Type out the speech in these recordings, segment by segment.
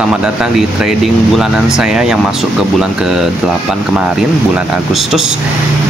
selamat datang di trading bulanan saya yang masuk ke bulan ke-8 kemarin, bulan Agustus.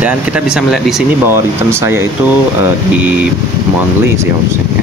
Dan kita bisa melihat di sini bahwa return saya itu uh, di monthly sih maksudnya.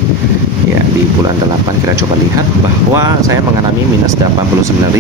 Ya, di bulan 8 kita coba lihat bahwa saya mengalami minus 89.000.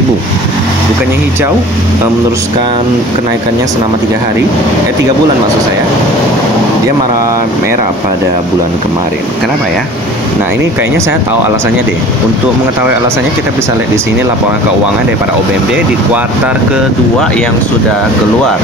Bukannya hijau uh, meneruskan kenaikannya selama tiga hari, eh tiga bulan maksud saya. Dia marah merah pada bulan kemarin. Kenapa ya? Nah ini kayaknya saya tahu alasannya deh. Untuk mengetahui alasannya kita bisa lihat di sini laporan keuangan daripada OBMD di kuartal kedua yang sudah keluar.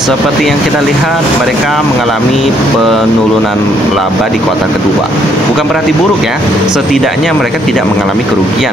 Seperti yang kita lihat, mereka mengalami penurunan laba di kuartal kedua. Bukan berarti buruk ya, setidaknya mereka tidak mengalami kerugian.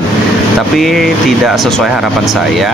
Tapi tidak sesuai harapan saya,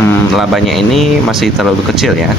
hmm, labanya ini masih terlalu kecil ya.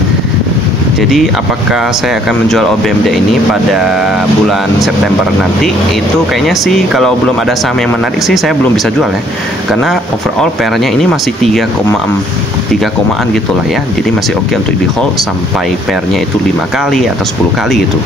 Jadi apakah saya akan menjual OBMD ini pada bulan September nanti? Itu kayaknya sih kalau belum ada saham yang menarik sih saya belum bisa jual ya. Karena overall pairnya ini masih 3, 3 komaan gitulah ya. Jadi masih oke okay untuk di hold sampai pairnya itu 5 kali atau 10 kali gitu.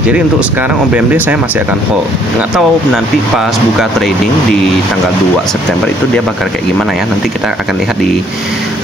Jadi untuk sekarang OBMD saya masih akan hold. Nggak tahu nanti pas buka trading di tanggal 2 September itu dia bakal kayak gimana ya. Nanti kita akan lihat di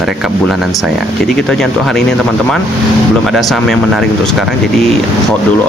rekap bulanan saya. Jadi kita untuk hari ini teman-teman belum ada saham yang menarik untuk sekarang. Jadi hold dulu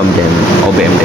OBMD.